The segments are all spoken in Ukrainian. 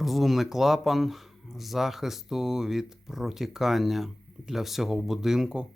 Розумний клапан захисту від протікання для всього будинку.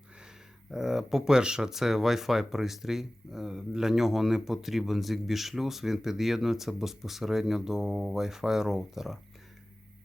Е, По-перше, це Wi-Fi пристрій. Е, Для нього не потрібен ZigBee шлюз, він під'єднується безпосередньо до Wi-Fi роутера.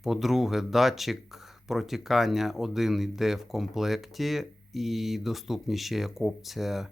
По-друге, датчик протікання один йде в комплекті, і доступні ще як опція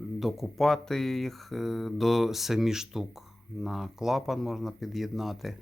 докупати їх е, до 7 штук на клапан можна під'єднати.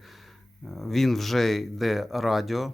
Він вже йде радіо.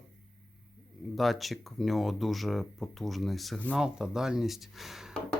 Датчик, в нього дуже потужний сигнал та дальність.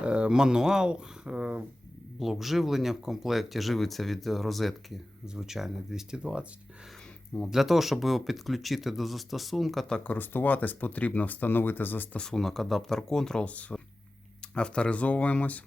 Е, Мануал, е, блок живлення в комплекті, живиться від розетки звичайної 220. Для того, щоб його підключити до застосунка та користуватись, потрібно встановити застосунок Adapter Controls. Авторизовуємось.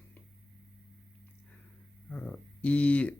Е, І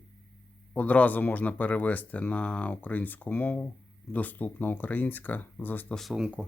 одразу можна перевести на українську мову. Доступна українська застосунку.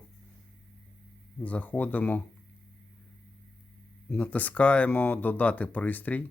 Заходимо, натискаємо Додати пристрій,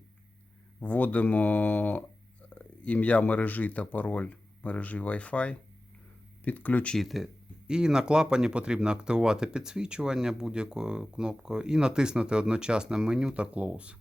вводимо ім'я мережі та пароль мережі Wi-Fi, підключити. І на клапані потрібно активувати підсвічування будь-якою кнопкою і натиснути одночасно меню та Close.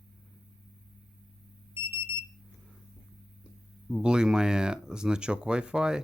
Блимає значок Wi-Fi.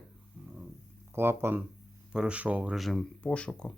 Клапан перейшов в режим пошуку.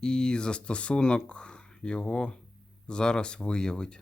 І застосунок його зараз виявить.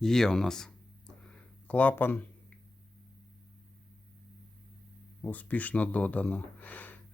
Є у нас клапан. Успішно додано.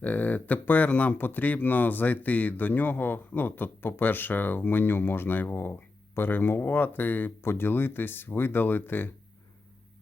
Е, Тепер нам потрібно зайти до нього. Ну, тут, по-перше, в меню можна його перейменувати, поділитись, видалити.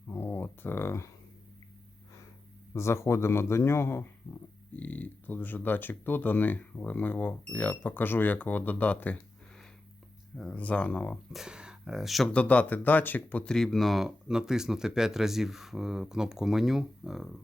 От. е, Заходимо до нього. І тут вже датчик доданий, ми його, я покажу, як його додати е, заново. Е, Щоб додати датчик, потрібно натиснути 5 разів кнопку меню.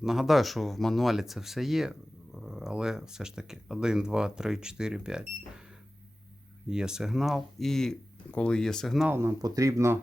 Нагадаю, що в мануалі це все є, але все ж таки 1, 2, 3, 4, 5 є сигнал. І коли є сигнал, нам потрібно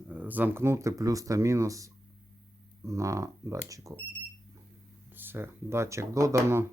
е, замкнути плюс та мінус на датчику. Все, датчик додано.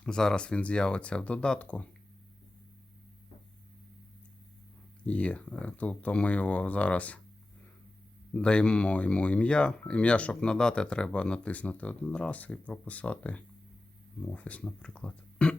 Зараз він з'явиться в додатку. Є. Е, Тобто ми його зараз даємо йому ім'я. Ім'я, щоб надати, треба натиснути один раз і прописати офіс, наприклад.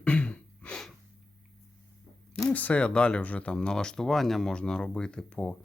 Все, далі вже там налаштування можна робити по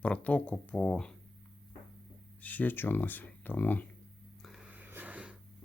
протоку, по ще чомусь. Тому,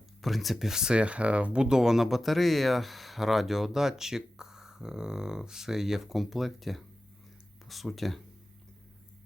в принципі, все. Е, Вбудована батарея, радіодатчик, е, все є в комплекті. По суті,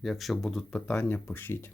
якщо будуть питання, пишіть.